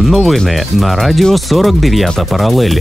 Новини на Радіо 49 Паралель.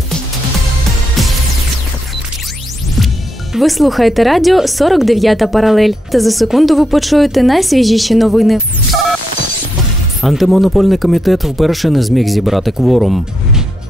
Ви слухаєте радіо 49 паралель. Та за секунду ви почуєте найсвіжіші новини. Антимонопольний комітет вперше не зміг зібрати кворум.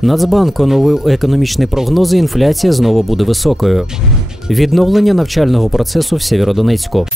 Нацбанк оновив економічні прогнози. Інфляція знову буде високою. Відновлення навчального процесу в Сєвєродонецьку.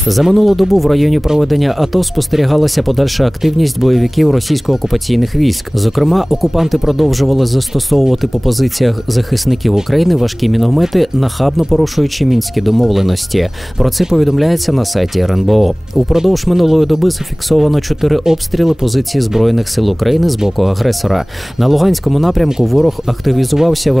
За минулу добу в районі проведення АТО спостерігалася подальша активність бойовиків російсько-окупаційних військ. Зокрема, окупанти продовжували застосовувати по позиціях захисників України важкі міномети, нахабно порушуючи мінські домовленості. Про це повідомляється на сайті РНБО. Упродовж минулої доби зафіксовано чотири обстріли позиції збройних сил України з боку агресора. На Луганському напрямку ворог активізувався в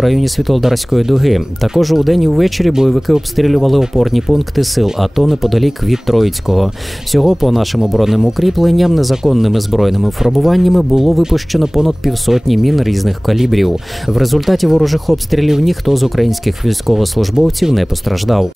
районі Світлодарської дуги. Також у день і ввечері бойовики обстрілювали опорні пункти сил АТО неподалік від Троїцького. Всього по нашим оборонним укріпленням незаконними збройними формуваннями було випущено понад півсотні мін різних калібрів. В результаті ворожих обстрілів ніхто з українських військовослужбовців не постраждав.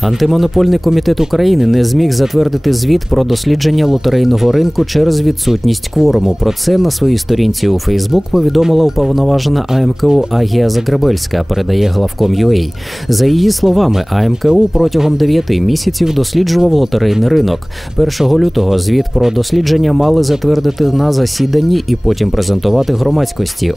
Антимонопольний комітет України не зміг затвердити звіт про дослідження лотерейного ринку через відсутність кворуму. Про це на своїй сторінці у Фейсбук повідомила уповноважена АМКУ Агія Загребельська. Передає главком UA. За її словами, АМКУ протягом 9 місяців досліджував лотерейний ринок. 1 лютого звіт про дослідження мали затвердити на засіданні і потім презентувати громадськості.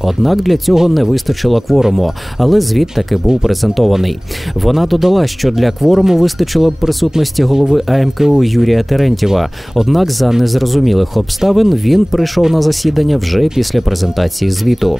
Однак для цього не вистачило кворуму, але звіт таки був презентований. Вона додала, що для кворуму вистачило б присутності голови АМКУ Юрія Терентєва. Однак, за незрозумілих обставин він прийшов на засідання вже після презентації звіту.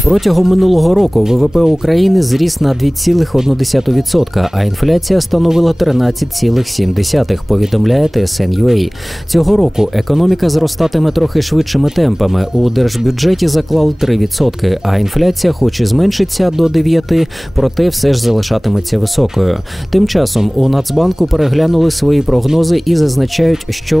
Протягом минулого року ВВП України зріс на 2,1%, а інфляція становила 13,7%, повідомляє TSN.UA. Цього року економіка зростатиме трохи швидшими темпами. У держбюджеті заклали 3%, а інфляція, хоч і зменшиться до 9%, проте все ж залишатиметься високою. Тим часом у Нацбанку переглянули свої прогнози і зазначають, що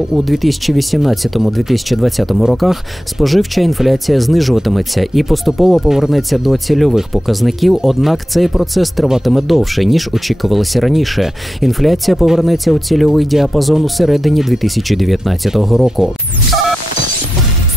у 2018-2020 роках споживча інфляція знижуватиметься і поступово повернеться до цільових показників. Однак цей процес триватиме довше ніж очікувалося раніше. Інфляція повернеться у цільовий діапазон у середині 2019 року.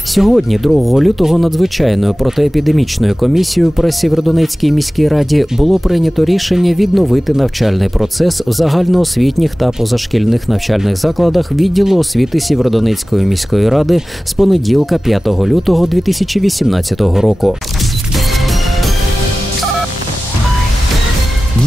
Сьогодні, 2 лютого, надзвичайною протиепідемічною комісією при Сєвєродонецькій міській раді було прийнято рішення відновити навчальний процес в загальноосвітніх та позашкільних навчальних закладах відділу освіти Сєвєродонецької міської ради з понеділка 5 лютого 2018 року.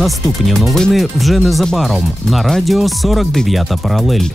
Наступні новини вже незабаром на Радіо 49 Паралель.